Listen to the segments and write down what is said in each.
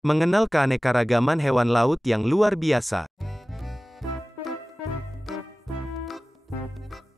Mengenal keanekaragaman hewan laut yang luar biasa.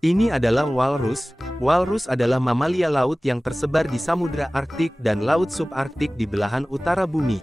Ini adalah walrus. Walrus adalah mamalia laut yang tersebar di Samudra Arktik dan Laut Subarktik di belahan utara bumi.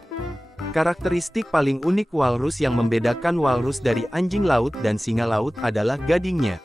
Karakteristik paling unik walrus yang membedakan walrus dari anjing laut dan singa laut adalah gadingnya.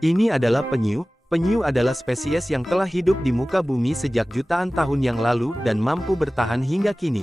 Ini adalah penyu. Penyu adalah spesies yang telah hidup di muka bumi sejak jutaan tahun yang lalu dan mampu bertahan hingga kini.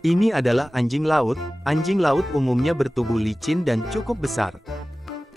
Ini adalah anjing laut. Anjing laut umumnya bertubuh licin dan cukup besar.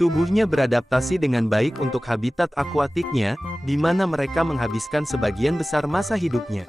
Tubuhnya beradaptasi dengan baik untuk habitat akuatiknya, di mana mereka menghabiskan sebagian besar masa hidupnya.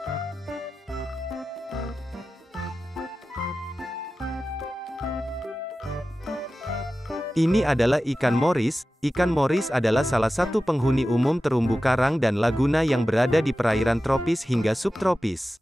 Ini adalah ikan moris. Ikan moris adalah salah satu penghuni umum terumbu karang dan laguna yang berada di perairan tropis hingga subtropis.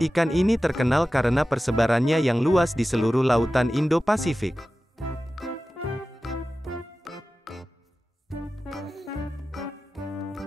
Ikan ini terkenal karena persebarannya yang luas di seluruh lautan Indo-Pasifik.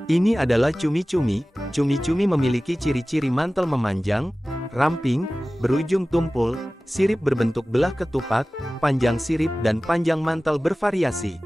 Ini adalah cumi-cumi. Cumi-cumi memiliki ciri-ciri mantel memanjang, ramping, berujung tumpul, sirip berbentuk belah ketupat, panjang sirip dan panjang mantel bervariasi.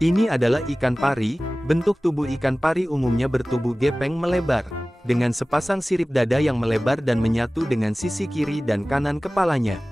Ini adalah ikan pari, bentuk tubuh ikan pari umumnya bertubuh gepeng melebar, dengan sepasang sirip dada yang melebar dan menyatu dengan sisi kiri dan kanan kepalanya.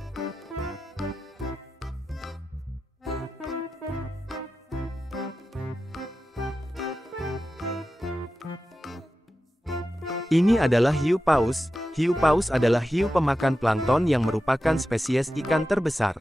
Ini adalah hiu paus. Hiu paus adalah hiu pemakan plankton yang merupakan spesies ikan terbesar.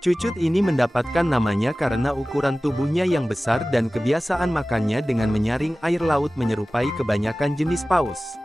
Cucut ini mendapatkan namanya karena ukuran tubuhnya yang besar dan kebiasaan makannya dengan menyaring air laut menyerupai kebanyakan jenis paus.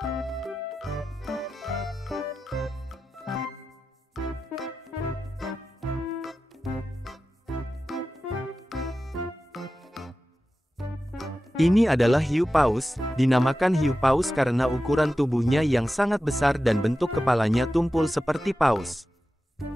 Ini adalah hiu paus, dinamakan hiu paus karena ukuran tubuhnya yang sangat besar dan bentuk kepalanya tumpul seperti paus.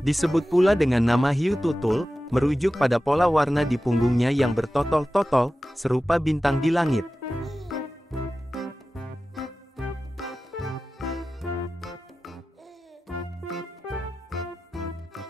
Disebut pula dengan nama hiu tutul, merujuk pada pola warna di punggungnya yang bertotol-totol, serupa bintang di langit.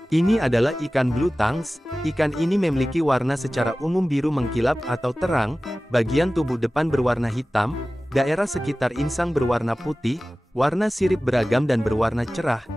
Ini adalah ikan blue tongues. Ikan ini memiliki warna secara umum biru mengkilap atau terang, bagian tubuh depan berwarna hitam, daerah sekitar insang berwarna putih, warna sirip beragam dan berwarna cerah.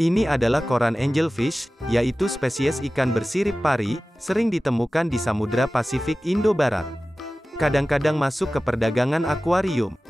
Ini adalah koran angelfish, yaitu spesies ikan bersirip pari, sering ditemukan di Samudra Pasifik Indo-Barat. Kadang-kadang masuk ke perdagangan akuarium.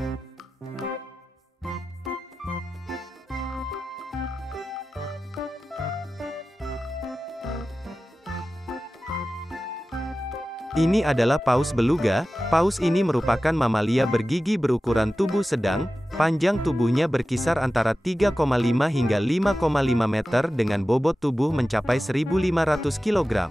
Ini adalah paus beluga. Paus ini merupakan mamalia bergigi berukuran tubuh sedang, panjang tubuhnya berkisar antara 3,5 hingga 5,5 meter dengan bobot tubuh mencapai 1.500 kg.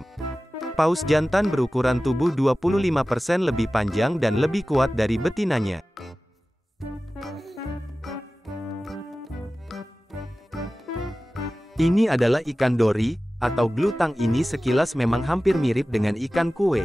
Paus jantan berukuran tubuh 25% lebih panjang dan lebih kuat dari betinanya. Ini adalah ikan dori, atau blue tang ini sekilas memang hampir mirip dengan ikan kue.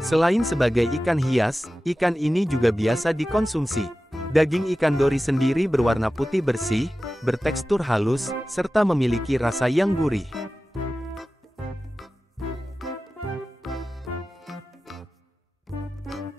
Selain sebagai ikan hias, ikan ini juga biasa dikonsumsi. Daging ikan dori sendiri berwarna putih bersih, bertekstur halus, serta memiliki rasa yang gurih.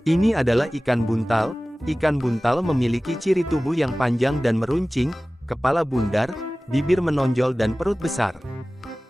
Ini adalah ikan buntal. Ikan buntal memiliki ciri tubuh yang panjang dan meruncing, kepala bundar, bibir menonjol dan perut besar.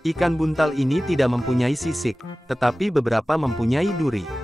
Ikan buntal ini tidak mempunyai sisik, tetapi beberapa mempunyai duri.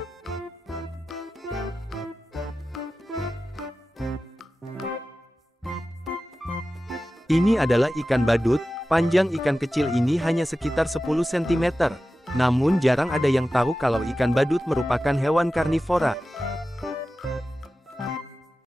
Ini adalah ikan badut, panjang ikan kecil ini hanya sekitar 10 cm. Namun jarang ada yang tahu kalau ikan badut merupakan hewan karnivora,